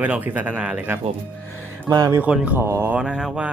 ไม่ลองคลิปสาธนาเลยครับผม มามีคนขอนะฮะว่า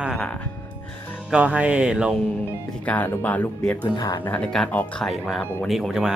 ก็ให้ลงวิธีการอนุบาลลูกเบียดพื้นฐานนะฮะในการออกไข่มาผมวันนี้ผมจะมา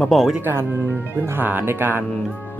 มาบอกวิธีการพื้นฐานในการ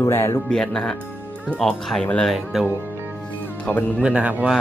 ดูแลลูกเบียดนะฮะเพิ่งออกไข่มาเลยดูขอเป็นมืดนะฮะเพราะว่า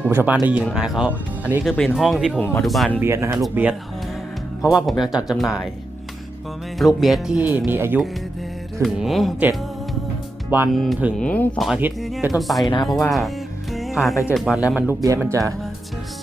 ผู้ชาวบ้านได้ยินอายเขาอันนี้ก็เป็นห้องที่ผมอนุบาลเบียดนะฮะลูกเบียดเพราะว่าผมจะจัดจำหน่าย ลูกเบียดที่มีอายุถึง7 วันถึง 2 อาทิตย์เป็นต้นไปนะเพราะว่าผ่านไป 7 วันแล้วมันลูกเบี้ยมันจะ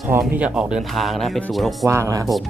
พร้อมที่จะออกเดินทางนะไปสู่โลกกว้างนะครับผม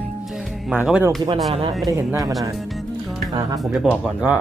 หมาก็ไม่ได้ลงคลิปมานานนะไม่ได้เห็นหน้ามานานอ่าครับผมจะบอกก่อนก็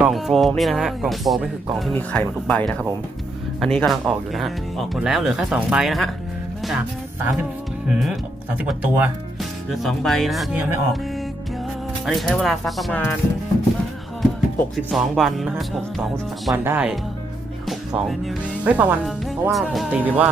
กล่องโฟมนี่นะฮะกล่องโฟมนี่คือกล่องที่มีไข่หมดทุกใบนะครับผมอันนี้กำลังออกอยู่นะฮะออกหมดแล้วเหลือแค่สองใบนะฮะจากสามสิบหืมสามสิบกว่าตัวเหลือสองใบนะฮะที่ยังไม่ออก อันนี้ใช้เวลาฟักประมาณ 62 วันนะฮะ62 63วันได้ 62เฮ้ยประมาณเพราะว่าผมตีไปว่า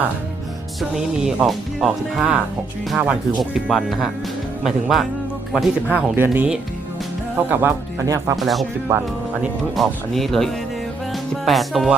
ชุดนี้มีออกออก 15 65 วันคือ 60 วันนะฮะหมายถึงว่าวันที่ 15 ของเดือนนี้ เท่ากับว่าอันนี้ฟักไปแล้ว 60 วัน อันนี้เพิ่งออกอันนี้เหลย18 ตัว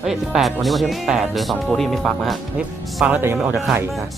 เฮ้ย18 วันนี้วันที่8เหลือ 2 ตัวที่ยังไม่ฟักนะฮะเฮ้ยฟักแล้วแต่ยังไม่ออกจากไข่นะ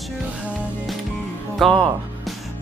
ก็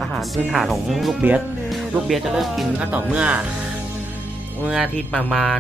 อาหารพื้นฐานของลูกเบียดลูกเบียร์จะเริ่มกินก็ต่อเมื่อ เมื่อที่ประมาณ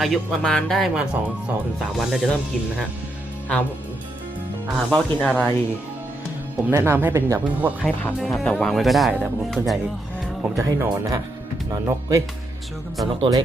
อายุประมาณได้มาสองสองถึงสามวันเราจะเริ่มกินนะฮะถามอ่าว่ากินอะไร ผมแนะนำให้เป็นอย่าเพิ่งพวกให้ผักนะครับ แต่วางไว้ก็ได้ แต่ผมส่วนใหญ่ผมจะให้นอนนะฮะนอนนกเอ้ยนอนนกตัวเล็ก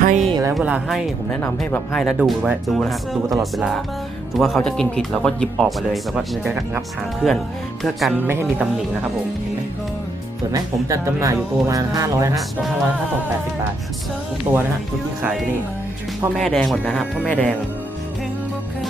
ให้แล้วเวลาให้ผมแนะนำให้แบบให้แล้วดูไว้ดูนะฮะดูตลอดเวลาดูว่าเขาจะกินผิดเราก็หยิบออกมาเลยแบบว่ามันจะงับหางเพื่อน เพื่อกันไม่ให้มีตำหนินะครับผม สวนไหมผมจัดจำหน่ายอยู่ตัวประมาณ500ฮะตัว500ถ้าส่ง80 บาททุกตัวนะฮะชุดที่ขายที่นี่พ่อแม่แดงหมดนะฮะพ่อแม่แดง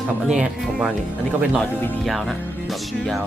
ครับอันนี้ผมวางอย่างนี้อันนี้ก็เป็นหลอด UVB ยาวนะหลอด UVB ยาว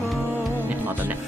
เนี่ยหลอดตัวเนี้ย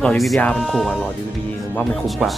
หลอด UVB ยาวมันคุ้มกว่าหลอด UVB ผมว่ามันคุ้มกว่า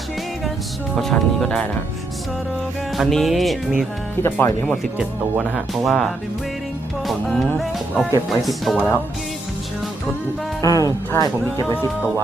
เพราะชั้นนี้ก็ได้นะ อันนี้มีที่จะปล่อยมีทั้งหมด 17 ตัวนะฮะ เพราะว่าผมผมเอาเก็บไว้ 10 ตัวแล้วอืมใช่ผมมีเก็บไว้สิบตัว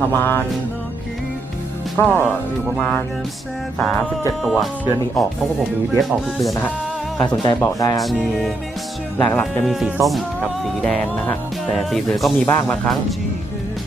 ประมาณ ก็อยู่ประมาณสามสิบเจ็ดตัวเดือนนี้ออกเพราะว่าผมมีเดสออกทุกเดือนนะฮะใครสนใจบอกได้นะมีหลักๆจะมีสีส้มกับสีแดงนะฮะแต่สีเหลืองก็มีบ้างบางครั้ง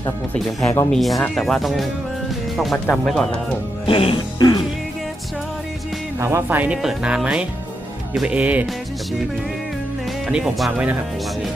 ถ้าพวกสีแพงก็มีนะฮะแต่ว่าต้องต้องมัดจำไว้ก่อนนะครับผมถามว่าไฟนี่เปิดนานไหม UVA กับ UVB อันนี้ผมวางไว้นะครับผมวางนี้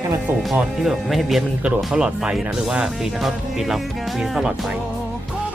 ให้มันสูงพอที่แบบไม่ให้เบียดมันกระโดดเข้าหลอดไฟนะหรือว่าปีนเข้าปีนเราปีนเข้าหลอดไฟ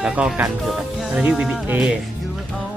แล้วก็กันเผื่อแบบอะไรที่ VBA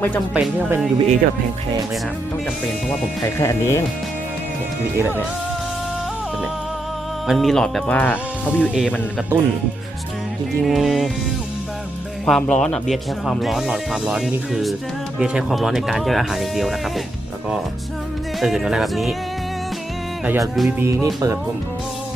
ไม่จำเป็นที่ต้องเป็น UVA ที่แบบแพงๆเลยนะครับต้องจำเป็นเพราะว่าผมใช้แค่อันนี้เองเนี่ย UVA แบบเนี้ยแบบเนี้ยมันมีหลอดแบบว่าเพราะ UVA มันกระตุ้น จริงๆความร้อนอะเบียร์ใช้ความร้อนหลอดความร้อนนี่คือเบียร์ใช้ความร้อนในการย่อยอาหารอย่างเดียวนะครับผมแล้วก็ตื่นอะไรแบบนี้ แต่ยอด UVB นี่เปิดผม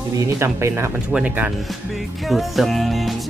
UVB นี่จำเป็นนะครับ มันช่วยในการดูดซึม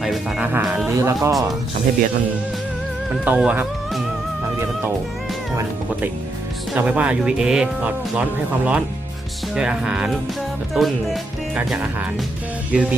ไอสารอาหารหรือแล้วก็ทำให้เบียดมันมันโตครับทำให้เบียดมันโตให้มันปกติจำไว้ว่า UVA หลอดร้อนให้ความร้อนย่อยอาหารกระตุ้นการอยากอาหาร UVB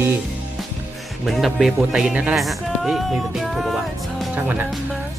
เหมือนดับเบโปรตีนนะก็ได้ฮะเฮ้ยเบโปรตีนถูกปะวะช่างมันนะ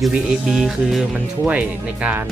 UVB คือมันช่วยในการ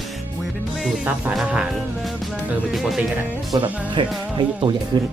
ดูดซับสารอาหาร เออมันกินโปรตีนก็ได้ช่วยแบบ ให้ตัวใหญ่ขึ้น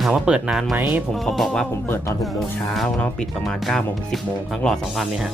ถามว่าเปิดนานไหม ผมขอบอกว่าผมเปิดตอน6โมงเช้าแล้วปิดประมาณ9โมงถึง10โมงทั้งหลอด2อันเนี่ยฮะ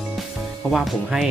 เพราะว่าผมให้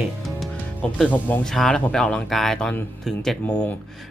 ผมตื่น6โมงเช้าแล้วผมไปออกกำลังกายตอนถึง7โมง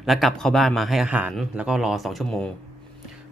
แล้วกลับเข้าบ้านมาให้อาหารแล้วก็รอ 2 ชั่วโมง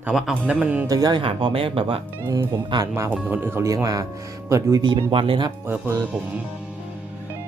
ถามว่าเอาแล้วมันจะย่อยอาหารพอไหมแบบว่าอืมผมอ่านมาผมเห็นคนอื่นเขาเลี้ยงมา เปิด UVB เป็นวันเลยนะครับเออเพอผม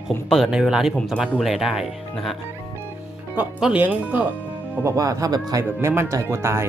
ผมเปิดในเวลาที่ผมสามารถดูแลได้นะฮะ ก็ก็เลี้ยงก็ผมบอกว่าถ้าแบบใครแบบไม่มั่นใจกลัวตาย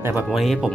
แต่แบบวันนี้ผม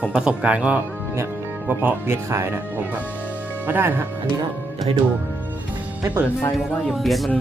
ผมประสบการณ์ก็เนี่ยก็เพราะเบียดขายนะผมก็ก็ได้นะฮะอันนี้ก็จะให้ดู ไม่เปิดไฟเพราะว่าอย่างเบียดมัน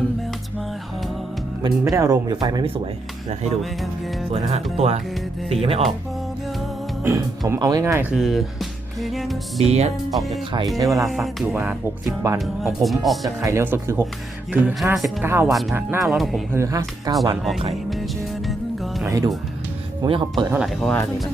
มันไม่ได้อารมณ์อยู่ไฟมันไม่สวยนะให้ดูสวยนะฮะทุกตัวสีไม่ออก ผมเอาง่าย ๆ คือ เบียดออกจากไข่ใช้เวลาฟักอยู่ประมาณ60 วัน ของผมออกจากไข่เร็วสุดคือ6คือ 59 วันฮะหน้าร้อนของผมคือ 59 วันออกไข่มาให้ดู ผมยังเขาเปิดเท่าไหร่เพราะว่านี่มัน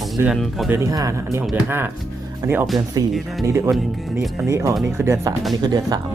ของเดือนของเดือนที่5นะอันนี้ของเดือน 5 อันนี้ออกเดือนสี่อันนี้เดือนอันนี้อันนี้อ๋ออันนี้คือเดือนสามอันนี้คือเดือนสาม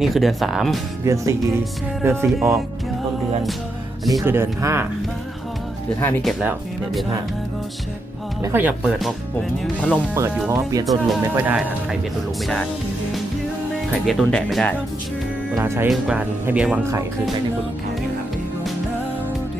นี่คือเดือนสามเดือนสี่เดือนสี่ออกต้นเดือน อันนี้คือเดือนห้าเดือนห้านี่เก็บแล้วเนี่ยเดือนห้า ไม่ค่อยอยากเปิดเพราะผมพัดลมเปิดอยู่เพราะว่าเบียร์โดนลมไม่ค่อยได้นะไข่เบียร์โดนลมไม่ได้ ไข่เบียร์โดนแดดไม่ได้ เวลาใช้การให้เบียร์วางไข่คือใช้ในขุยมะพร้านี่ยครับ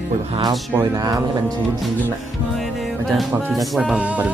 ขุยมะพร้าวโปรยน้ำให้มันชื้นชื้นอะ มันจะความชื้นจะช่วยบำบัด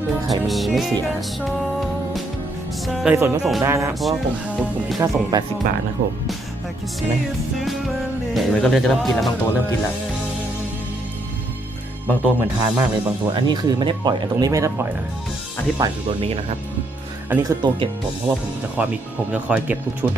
เพื่อให้ไข่มันไม่เสียไก่สดก็ส่งได้นะเพราะว่าผมผมผมคิดค่าส่ง 80 บาทนะครับผมเห็นไหมเนี่ยมันก็เริ่มจะเริ่มกินแล้วบางตัวเริ่มกินแล้ว บางตัวเหมือนทานมากเลยบางตัว อันนี้คือไม่ได้ปล่อยอันตรงนี้ไม่ได้ปล่อยนะอันที่ปล่อยคือตัวนี้นะครับ อันนี้คือตัวเก็บผมเพราะว่าผมจะคอยมีผมจะคอยเก็บทุกชุด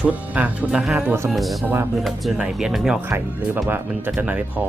ชุดอะชุดละห้าตัวเสมอ เพราะว่าเพื่อแบบเดือนไหนเบียดมันไม่ออกไข่หรือแบบว่ามันจะจะไหนไม่พอ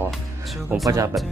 ผมก็จะแบบ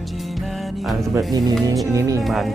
อ่าสมมตินี่มีนี่นี่มีประมาณ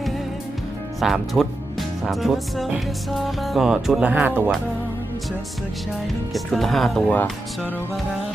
สามชุดสามชุด ก็ชุดละห้าตัวเก็บชุดละห้าตัว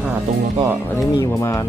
ห้าตัวก็อันนี้มีประมาณ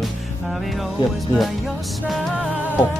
เกือบเกือบหก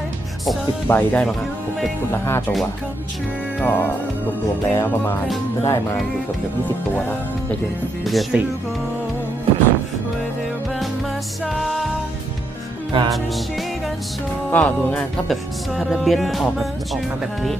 หกสิบใบได้มั้งฮะผมเก็บชุดละห้าตัว ก็รวมๆแล้วประมาณก็ได้มาอยู่เกือบเกือบยี่สิบตัวนะในเดือนในเดือนสี่การก็ดูงายถ้าแบบถ้าแบบเบี้ยนออกแบบออกมาแบบนี้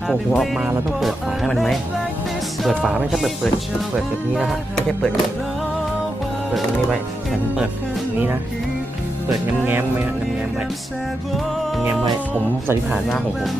โผล่หัวออกมาเราต้องเปิดฝาให้มันไหมเปิดฝาไม่ใช่แบบเปิดเปิดแบบนี้นะฮะไม่ใช่เปิด เปิดตรงนี้ไว้ฉันเปิด นี้นะ เปิดแง้มๆไว้ฮะแง้มๆไว้แง้มไว้ผมสันนิษฐานว่าของผม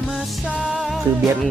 คือเบียดมัน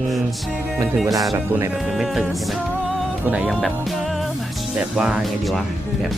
มันถึงเวลาแบบตัวไหนแบบมันไม่ตื่นใช่ไหมตัวไหนยังแบบ แบบว่าไงดีวะแบบ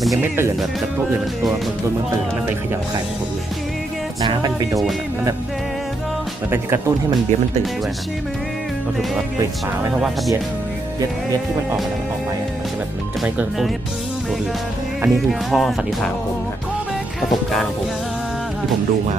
มันยังไม่ตื่นแบบแต่ตัวอื่นมันตัวมันตัวมันตื่นแล้วมันไปเขย่าไข่ของคนอื่นน้ำมันไปโดนอะมันแบบมันเป็นกระตุ้นให้มันเบียดมันตื่นด้วยฮะเราถึงแบบว่าเปิดฝาไว้เพราะว่าถ้าเบียดเบียดเบียดที่มันออกมาแล้วมันออกไปอะมันจะแบบมันจะไปกระตุ้น ตัวอื่น อันนี้คือข้อสันนิษฐานของผมนะประสบการณ์ของผมที่ผมดูมา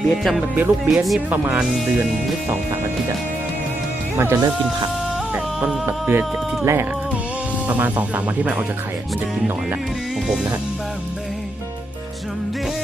เบียจำแบบเบียลูกเบียนี่ประมาณเดือนหรือสองสามอาทิตย์อะมันจะเริ่มกินผัก แต่ต้นแบบเดือนอาทิตย์แรกอะประมาณสองสามวันที่มันออกจากไข่อะมันจะกินหนอนแล้วของผมนะ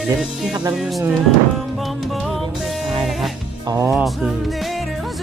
เลี้ยงนี่ครับแล้วเลี้ยงไม่ใช่นะครับอ๋อคือ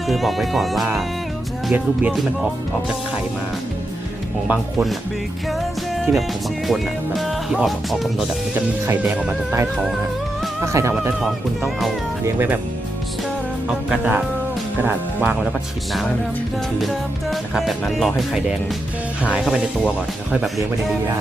คือบอกไว้ก่อนว่าเบียดลูกเบียดที่มันออกออกจากไของบางคนอะที่แบบของบางคนอะแบบที่ออกออกกำหนดอะมันจะมีไข่แดงออกมาตรงใต้ท้องนะถ้าไข่แดงออกมาใต้ท้องคุณต้องเอาเลี้ยงไว้แบบ เอากระดาษกระดาษวางไว้แล้วก็ฉีดน้ำให้มันชื้นๆนะครับแบบนั้นรอให้ไข่แดงหายเข้าไปในตัวก่อนแล้วค่อยแบบเลี้ยงไว้ในนี้ได้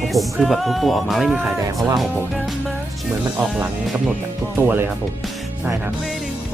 ของผมคือแบบทุกตัวออกมาไม่มีไข่แดงเพราะว่าของผมเหมือนมันออกหลังกำหนดอะทุกตัวเลยครับผมใช่ครับ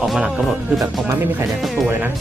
ออกมาหลังกำหนดคือแบบออกมาไม่มีไข่แดงสักตัวเลยนะ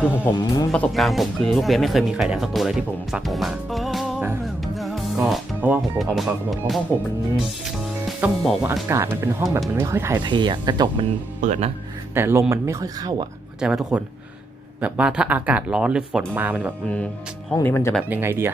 คือผมประสบการณ์ผมคือลูกเบี้ยไม่เคยมีไข่แดงสักตัวเลยที่ผมฟักออกมานะก็เพราะว่าผมออกมาก่อนกำหนดเพราะห้องผมมันต้องบอกว่าอากาศมันเป็นห้องแบบมันไม่ค่อยถ่ายเทอะกระจกมันเปิดนะ แต่ลมมันไม่ค่อยเข้าอะเข้าใจไหมทุกคน แบบว่าถ้าอากาศร้อนหรือฝนมามันแบบห้องนี้มันจะแบบยังไงเดีย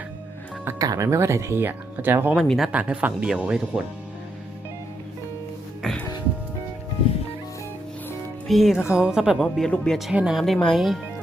อากาศมันไม่ค่อยถ่ายเทอะเข้าใจไหมเพราะมันมีหน้าต่างแค่ฝั่งเดียวเว้ยทุกคน พี่ถ้าเขาถ้าแบบว่าเบียร์ลูกเบียร์แช่น้ำได้ไหม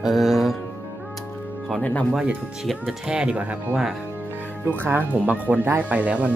เออขอแนะนำว่าอย่าทุกเชียดจะแช่ดีกว่าครับ เพราะว่าลูกค้าผมบางคนได้ไปแล้วมัน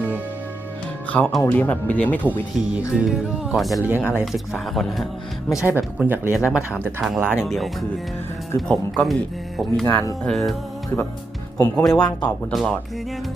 เขาเอาเลี้ยงแบบเลี้ยงไม่ถูกวิธี คือก่อนจะเลี้ยงอะไรศึกษาก่อนนะฮะไม่ใช่แบบคุณอยากเลี้ยงแล้วมาถามแต่ทางร้านอย่างเดียวคือ คือผมก็มีผมมีงานเออคือแบบผมก็ไม่ได้ว่างตอบคุณตลอด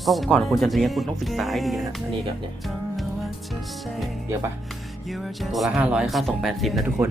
ก็ก่อนคุณจะเลี้ยงคุณต้องศึกษาให้ดีนะอันนี้แบบเนี่ยเดี๋ยวปะตัวละห้าร้อยค่าส่งแปดสิบนะทุกคน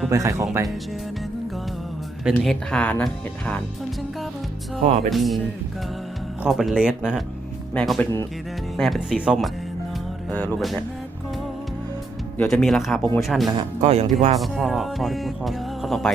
พูดไปขายของไป เป็นเฮดทานนะเฮดทานพ่อเป็นพ่อเป็นเลสนะฮะ แม่ก็เป็นแม่เป็นสีส้มอะ เออรูปแบบเนี้ยเดี๋ยวจะมีราคาโปรโมชั่นนะฮะ ก็อย่างที่ว่าก็ข้อข้อที่พูดข้อข้อต่อไป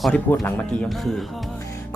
ข้อที่พูดหลังเมื่อกี้ก็คือ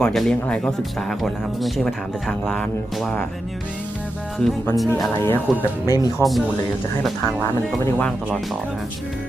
ก่อนจะเลี้ยงอะไรก็ศึกษาก่อนนะครับ ไม่ใช่มาถามแต่ทางร้าน เพราะว่า คือมันมีอะไรนะคุณแบบไม่มีข้อมูลเลยจะให้แบบทางร้านมันก็ไม่ได้ว่างตลอดตอบนะฮะ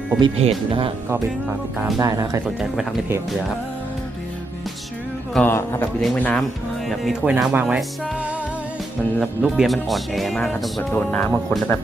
ผมมีเพจอยู่นะฮะก็ไปฝากติดตามได้นะใครสนใจก็ไปทักในเพจเลยครับ ก็ถ้าแบบเลี้ยงไว้น้ำแบบมีถ้วยน้ำวางไว้ มันลูกเบียร์มันอ่อนแอมากครับต้องแบบโดนน้ำบางคนแล้วแบบ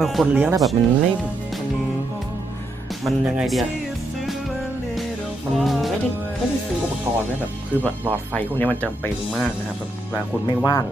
บางคนเลี้ยงแล้วแบบมันไม่มันมันยังไงเดียมันไม่ได้ไม่ได้ซื้ออุปกรณ์ไว้แบบคือแบบหลอดไฟพวกนี้มันจำเป็นมากนะครับแบบเวลาคุณไม่ว่าง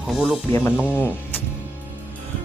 เพราะว่าลูกเบียร์มันต้อง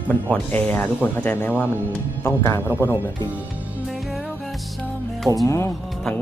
มันอ่อนแอทุกคนเข้าใจไหมว่ามันต้องการพลังพลมอย่างดีผมทั้ง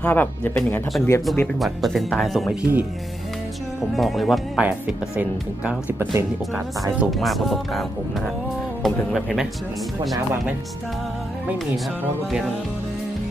ถ้าแบบจะเป็นอย่างนั้นถ้าเป็นเบียดลูกเบียดเป็นหวัดเปอร์เซ็นต์ตายสูงไหมพี่ ผมบอกเลยว่า 80%ถึง 90%ที่โอกาสตายสูงมากประสบการณ์ผมนะฮะผมถึงแบบเห็นไหมผมมีขวดน้ำวางไหมไม่มีนะเพราะลูกเบียดมัน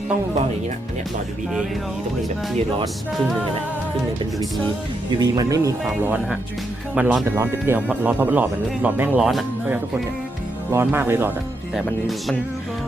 ต้องวางอย่างนี้นะเนี่ยหลอด UVA UV ต้องมีแบบที่ร้อนครึ่งหนึงเห็นไหมครึ่งหนึงเป็น UVB UV มันไม่มีความร้อนนะฮะมันร้อนแต่ร้อนติดเดียวร้อนเพราะหลอดมันหลอดแม่งร้อนอะเข้าใจทุกคนเนี่ยร้อนมากเลยหลอดอะแต่มันมัน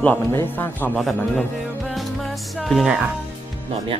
หลอดมันไม่ได้สร้างความร้อนแบบนั้นเลยคือยังไงอะ หลอดเนี้ย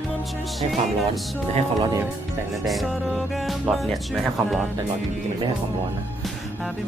ให้ความร้อนจะให้ความร้อนเนี่ยแสงแดงๆหลอดเนี่ยไม่ให้ความร้อนแต่หลอด UV มันไม่ให้ความร้อนนะ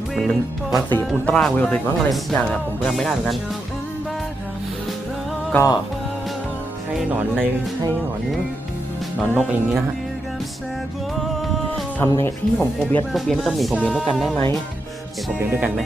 มันเป็นรังสีอุลตราไวโอเลตมั้งอะไรทุกอย่างอะผมจำไม่ได้เหมือนกัน ก็ให้หนอนในให้หนอนหนอนนกอย่างนี้นะฮะทำยังไงพี่ผมโคเบียสลูกเบียสไม่ต้องหนีผมเลี้ยงด้วยกันได้ไหมเดี๋ยวผมเลี้ยงด้วยกันไหม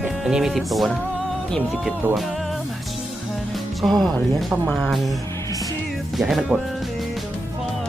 เนี่ยอันนี้มีสิบตัวนะ นี่มีสิบเจ็ดตัว ก็เลี้ยงประมาณ อย่าให้มันอด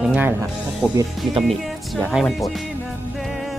ง่ายๆนะครับถ้าโคเบียมีตำหนิอย่าให้มันอด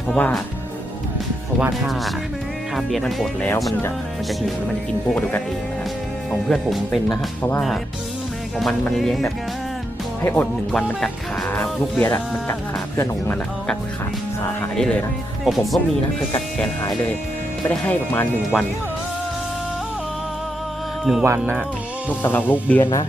เพราะว่า เพราะว่าถ้าถ้าเบียมันอดแล้วมันจะมันจะหิวแล้วมันจะกินพวกเดียวกันเองนะครับของเพื่อนผมเป็นนะฮะเพราะว่าของมันมันเลี้ยงแบบ ให้อดหนึ่งวันมันกัดขาลูกเบียดอะมันกัดขาเพื่อนของมันอะกัดขาขาหายได้เลยนะผมผมก็มีนะเคยกัดแขนหายเลย ไม่ได้ให้ประมาณหนึ่งวันหนึ่งวันนะลูกสำหรับลูกเบียดนะ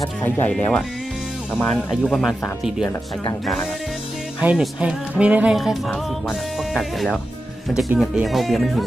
ถ้าไซส์ใหญ่แล้วอะประมาณอายุประมาณ3าสี่เดือนแบบไซส์กลางๆอะให้หนึ่งให้ไม่ได้ให้แค่สามสิบวันก็กัดกันแล้ว มันจะกินกันเองเพราะเบียดมันหิว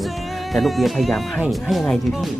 แต่ลูกเบียดพยายามให้ให้ยังไงดีพี่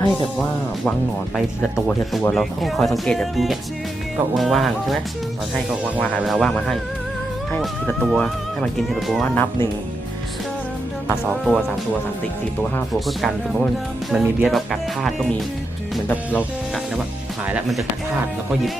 ให้แบบว่าวางหนอนไปทีละตัวทีละตัวเราต้องคอยสังเกตแบบนี้ก็ว่างๆใช่ไหมตอนให้ก็ว่างๆหาเวลาว่างมาให้ ให้ทีละตัวให้มันกินทีละตัวว่านับหนึ่งอะสองตัวสามตัวสามสี่สี่ตัวห้าตัวเพื่อกันสมมติว่ามันมีเบียดแบบกัดพลาดก็มี เหมือนแบบเรากัดแล้วว่าหายแล้วมันจะกัดพลาดแล้วก็หยิบ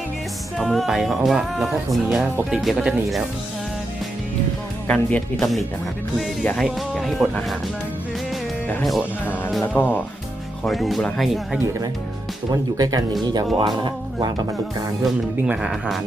เอามือไปเพราะว่าเราแค่ตรงนี้ปกติเบียดก็จะหนีแล้ว การเบียดมีตำหนินะครับคืออย่าให้อย่าให้อดอาหารอย่าให้อดอาหารแล้วก็คอยดูเวลาให้ให้เหยื่อใช่ไหมสมมติว่าอยู่ใกล้กันอย่างนี้อย่าวางนะวางประมาณตรงกลางเพื่อมันวิ่งมาหาอาหาร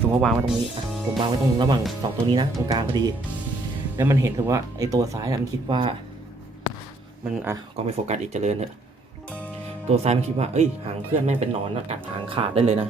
สมมติว่าวางไว้ตรงนี้ผมวางไว้ตรงระหว่างสองตัวนี้นะตรงกลางพอดี แล้วมันเห็นถึงว่าไอตัวซ้ายมันคิดว่า มันอะก็ไม่โฟกัสอีกเจริญเถอะ ตัวซ้ายมันคิดว่า เอ้ย หางเพื่อนแม่งเป็นนอนนะกัดหางขาดได้เลยนะ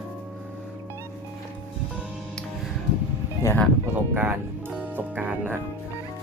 เนี่ยฮะประสบการณ์ประสบการณ์นะฮะ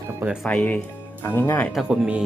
ก็เปิดไฟอะง่ายๆ ถ้าคนมี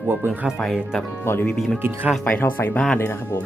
กลัวเปลืองค่าไฟ แต่หลอด UVB มันกินค่าไฟเท่าไฟบ้านเลยนะครับผม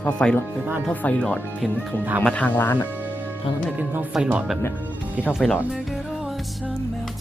เท่าไฟหลอดไฟบ้านเท่าไฟหลอดเห็นผมถามมาทางร้านอะทางร้านเนี่ยกินเท่าไฟหลอดแบบเนี้ยกินเท่าไฟหลอด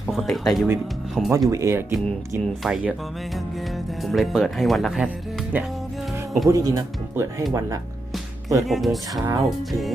ปกติแต่ UVB ผมว่า UVA อกินกินไฟเยอะ ผมเลยเปิดให้วันละแค่ ผมพูดจริงๆนะ ผมเปิดให้วันละ เปิด6โมงเช้าถึง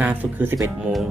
นานสุดคือ 11 โมง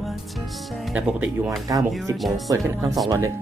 แต่ปกติอยู่ประมาณ9โมง10 โมง เปิดแค่ทั้งสองหลอดเลย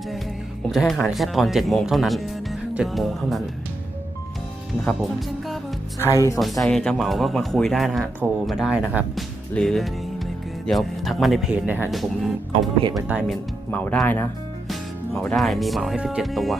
ผมจะให้อาหารแค่ตอน 7 โมงเท่านั้นเจ็ดโมงเท่านั้นนะครับผม ใครสนใจจะเหมาก็มาคุยได้นะฮะ โทรมาได้นะครับ หรือเดี๋ยวทักมาในเพจนะฮะ เดี๋ยวผมเอาเพจไว้ใต้เมนเหมาได้นะ เหมาได้ มีเหมาให้ 17 ตัว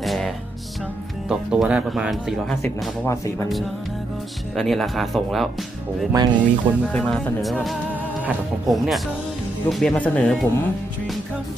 แต่ ตกตัวได้ประมาณ 450 นะครับ เพราะว่าสีมันอันนี้ราคาส่งแล้วโอ้โหแม่งมีคนเคยมาเสนอแบบผัดของผมเนี่ย ลูกเบียร์มาเสนอผม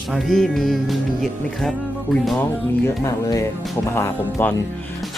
มาพี่มีมีเยอะไหมครับอุ้ยน้องมีเยอะมากเลยผมมาหาผมตอน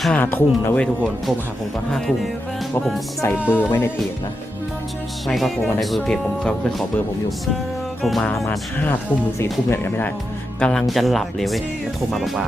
ห้าทุ่มนะเว้ยทุกคนโทรมาหาผมตอนห้าทุ่มเพราะผมใส่เบอร์ไว้ในเพจนะไม่ก็โทรมาในเบอร์เพจผมก็ไปขอเบอร์ผมอยู่โทรมาประมาณห้าทุ่มหรือสี่ทุ่มเนี่ยยังไม่ได้กำลังจะหลับเลยเว้ยแล้วโทรมาบอกว่า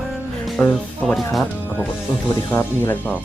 เออสวัสดีครับผมบอกเออสวัสดีครับ มีอะไรบอก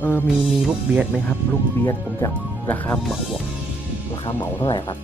เออมีมีลูกเบียดไหมครับ ลูกเบียดผมจะราคาเหมาราคาเหมาเท่าไหร่ครับ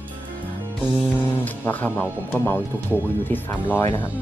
อืมราคาเหมาผมก็เหมาถูกๆอยู่ที่สามร้อยนะครับ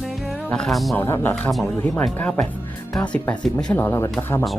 ราคาเหมานะราคาเหมาอยู่ที่ประมาณเก้าแปดเก้าสิบแปดสิบไม่ใช่หรอเราเป็นราคาเหมา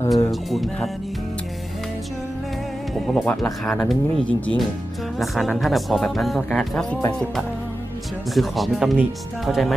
เออคุณครับ ผมก็บอกว่าราคานั้นมันไม่มีจริง ๆ ราคานั้นถ้าแบบขอแบบนั้นก็การเก้าสิบแปดสิบอะมันคือของมีตำหนิเข้าใจไหม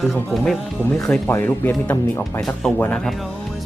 คือของผมไม่ผมไม่เคยปล่อยลูกเบียร์มีตำหนิออกไปสักตัวนะครับ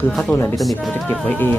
คือถ้าตัวไหนมีตำหนิผมจะเก็บไว้เอง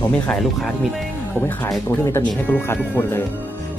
ผมไม่ขายลูกค้าที่มีผมไม่ขายตัวที่มีตำหนิให้กับลูกค้าทุกคนเลย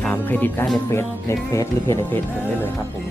ถามเครดิตได้ในเฟซในเฟซหรือเพจในเฟซผมได้เลยครับผม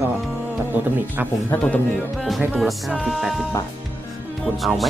ก็แบบตัวตำหนิอะผมถ้าตัวตำหนิผมให้ตัวละ90 80 บาท คุณเอาไหม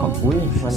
ก็อุ้ยมัน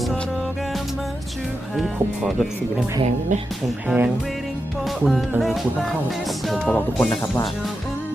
นี่ผมขอแบบสีแพงๆได้ไหมแพงๆคุณเออคุณต้องเข้าผมขอบอกทุกคนนะครับว่า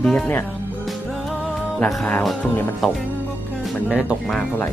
เดียสเนี่ย ราคาช่วงนี้มันตก มันไม่ได้ตกมากเท่าไหร่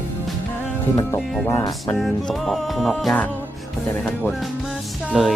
ที่มันตกเพราะว่ามันส่งออกข้างนอกยากเข้าใจไหมครับทุกคน เลย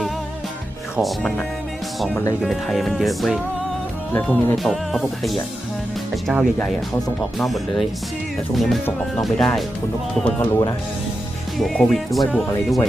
ของมันอะของมันเลยอยู่ในไทยมันเยอะเว้ยเลยพวกนี้เลยตกเพราะปกติอะไอ้เจ้าใหญ่ๆอะเขาส่งออกนอกหมดเลย แต่ช่วงนี้มันส่งออกนอกไม่ได้คุณทุกคนก็รู้นะ บวกโควิดด้วยบวกอะไรด้วย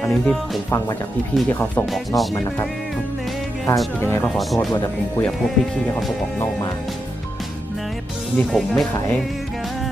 อันนี้ที่ผมฟังมาจากพี่ๆที่เขาส่งออกนอกมันนะครับ ถ้าเป็นยังไงก็ขอโทษด้วยแต่ผมคุยกับพวกพี่ๆที่เขาส่งออกนอกมา จริงผมไม่ขาย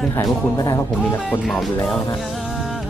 ไม่ขายพวกคุณก็ได้เพราะผมมีคนเหมาอยู่แล้วนะ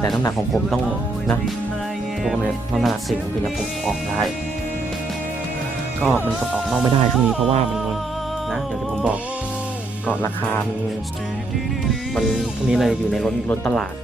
แต่น้ำหนักของผมต้องนะพวกนี้น้ำหนักสิ่งจริงๆแล้วผมออกได้ ก็มันส่งออกนอกไม่ได้ช่วงนี้เพราะว่ามันนะอย่างที่ผมบอกก็ราคามันมันช่วงนี้เลยอยู่ในล้นล้นตลาด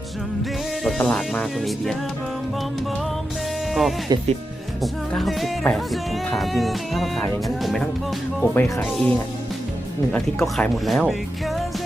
ล้นตลาดมากช่วงนี้เบียดก็เจ็ดสิบผมเก้าสิบแปดสิบผมถามจริงถ้ามาขายอย่างนั้นผมไม่ต้องผมไปขายเองอะ หนึ่งอาทิตย์ก็ขายหมดแล้ว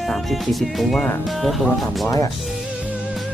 สามสิบสี่สิบตัวเพื่อตัวสามร้อยอะ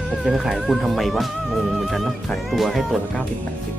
ผมจะไปขายคุณทำไมวะ งงเหมือนกันเนาะ ขายตัวให้ตัวละเก้าสิบแปดสิบ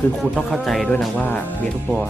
คือคุณต้องเข้าใจด้วยนะว่าเบียร์ทุกตัว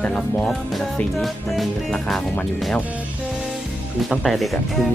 แต่ละมอฟแต่ละสีมันมีราคาของมันอยู่แล้ว คือตั้งแต่เด็กอะคือ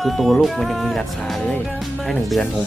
คือตัวลูกมันยังมีราคาเลยแค่หนึ่งเดือนผม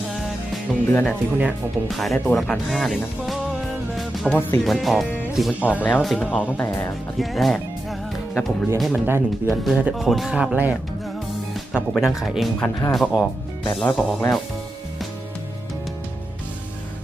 หนึ่งเดือนอะสีพวกเนี้ยของผมขายได้ตัวละพันห้าเลยนะ เพราะว่าสีมันออกสีมันออกแล้วสีมันออกตั้งแต่อาทิตย์แรก แล้วผมเลี้ยงให้มันได้หนึ่งเดือน เพื่อให้พ้นคาบแรกถ้าผมไปนั่งขายเองพันห้าก็ออกแปดร้อยก็ออกแล้ว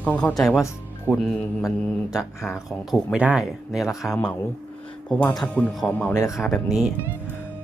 ต้องเข้าใจว่าคุณมันจะหาของถูกไม่ได้ในราคาเหมา เพราะว่าถ้าคุณขอเหมาในราคาแบบนี้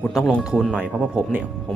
คุณต้องลงทุนหน่อยเพราะว่าผมเนี่ย ผม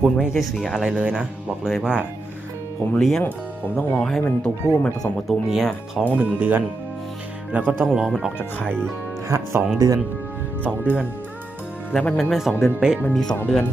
คุณไม่ได้เสียอะไรเลยนะ บอกเลยว่า ผมเลี้ยง ผมต้องรอให้มันตัวผู้มันผสมกับตัวเมียท้องหนึ่งเดือน แล้วก็ต้องรอมันออกจากไข่ฮะสองเดือน สองเดือน แล้วมันมันไม่สองเดือนเป๊ะมันมีสองเดือน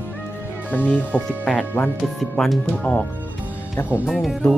มันมีหกสิบแปดวันเจ็ดสิบวันเพิ่งออก แล้วผมต้องดู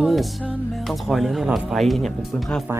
ต้องคอยเลี้ยงในหลอดไฟเนี่ยผมเปลืองค่าไฟ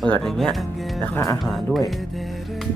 เปิดอย่างเงี้ยแล้วค่าอาหารด้วย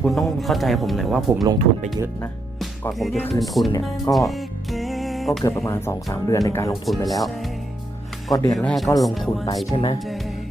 คุณต้องเข้าใจผมหน่อยว่าผมลงทุนไปเยอะนะก่อนผมจะคืนทุนเนี่ยก็ก็เกือบประมาณสองสามเดือนในการลงทุนไปแล้ว ก็เดือนแรกก็ลงทุนไปใช่ไหม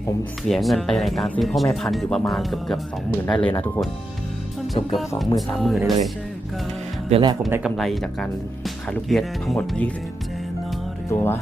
ผมเสียเงินไปในการซื้อพ่อแม่พันธุ์อยู่ประมาณเกือบเกือบสองหมื่นได้เลยนะทุกคน เกือบเกือบสองหมื่นสามหมื่นได้เลยเดือนแรกผมได้กำไรจากการขายลูกเบียดทั้งหมดยี่สิบตัววะ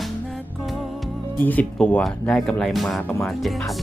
ยี่สิบตัวได้กำไรมาประมาณเจ็ดพัน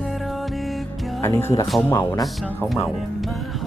อันนี้คือเขาเหมานะเขาเหมา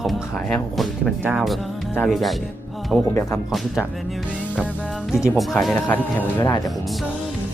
ผมขายให้คนที่เป็นเจ้าแบบเจ้าใหญ่ๆเพราะว่าผมอยากทำความรู้จักกับจริงๆผมขายในราคาที่แพงกว่านี้ก็ได้ แต่ผม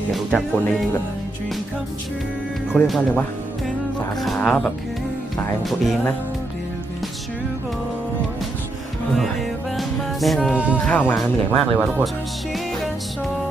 อยากรู้จักคนในแบบเขาเรียกว่าอะไรวะสาขาแบบสายของตัวเองนะ แม่งกินข้าวมาเหนื่อยมากเลยว่ะทุกคน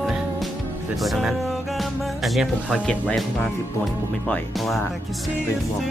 นะสวยๆทั้งนั้น อันเนี้ยผมคอยเก็บไว้เพราะว่าสิบตัวที่ผมไม่ปล่อยเพราะว่าเป็นพวก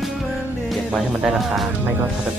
เก็บไว้ให้มันได้ราคา ไม่ก็ถ้าแบบ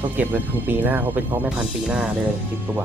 ก็เก็บไว้ถึงปีหน้าเขาเป็นพ่อแม่พันปีหน้าเลยสิบตัว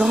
ก็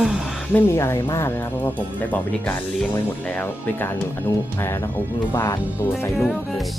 ไม่มีอะไรมากเลยนะเพราะว่าผมได้บอกวิธีการเลี้ยงไว้หมดแล้ววิธีการอนุอะไรนะอนุบาลตัวใส่ลูกหมเลย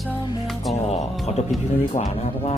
ก็ขอจบคลิปที่นี้ดีกว่านะเพราะว่า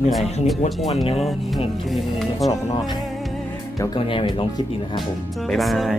เหนื่อยช่วงนี้อ้วนๆเงี้ยแล้วช่วงนี้ไม่ค่อยออกข้างนอก เดี๋ยวก็ไงไปลองคิดอีกนะครับผม บ๊ายบาย